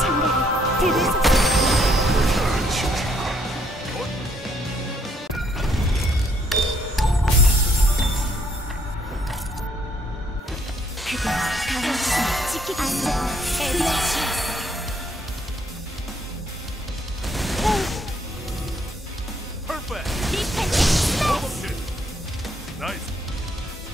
장가를 들으소서. 지키겠어. 안전, 엘리치.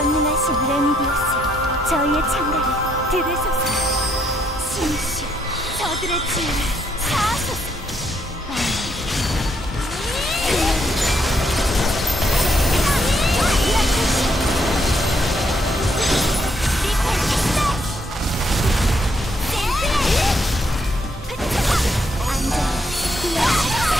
전능하신 레미디어스 저희의 참가를 들으소서 심시 저들의 지혜를 사소서 아멘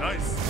Nice.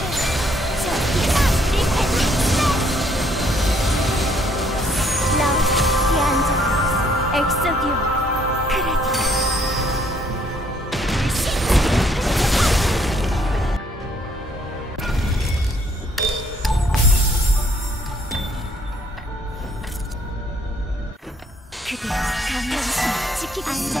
지키겠어.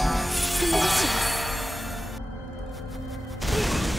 슬래시.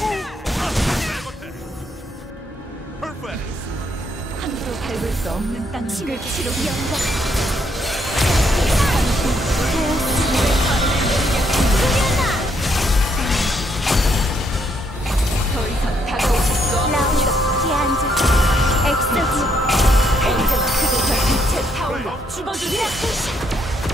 음. 함부로 밟을 수 없는 땅을 치로 영광.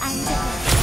앉아.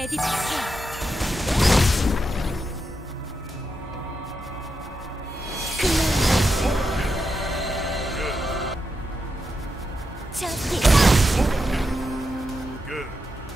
에디트.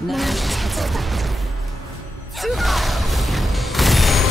날 찾아봐.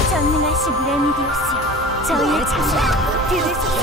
전능하신 레미디우스, 저의 창조 들으세요.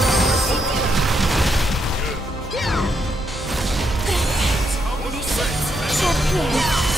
샤피에.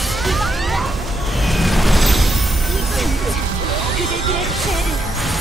그대들의 죄를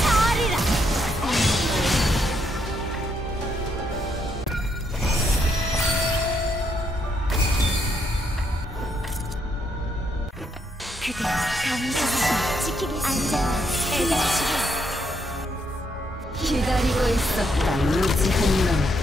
사하리라 그대 강성을 지키기 안전한 에덴시를 기다리고 있었다. 루지 놈.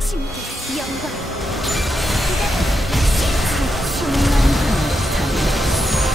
침대 영광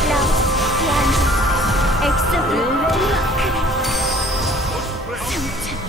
라오스 디안조 엑소블 성찬이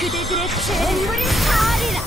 그대들의 죄물을 사하리라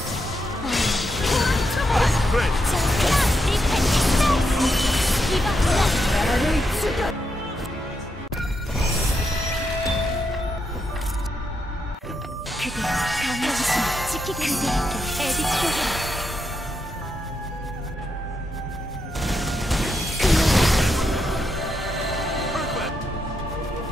나를 죽여. 그대 강해지심 지키기 그대에게 에디스를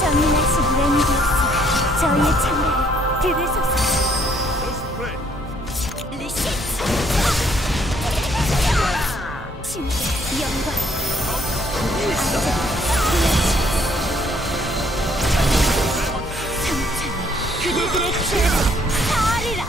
정민하신 랜디오스 저희의 창가를 들으소서 침대 영광 그대들의 죄를 사하리라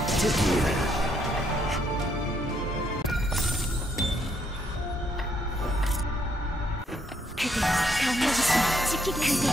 그대에게.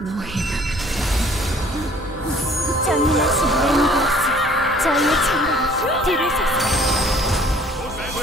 너희는 정민하신 랜디오스 저희의 창가를 들으소서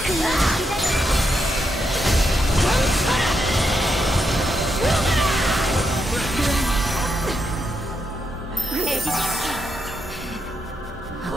그만 기다려.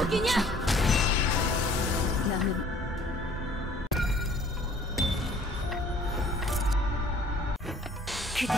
어디냐? 그대.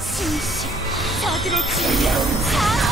신시 저들의 진명 사하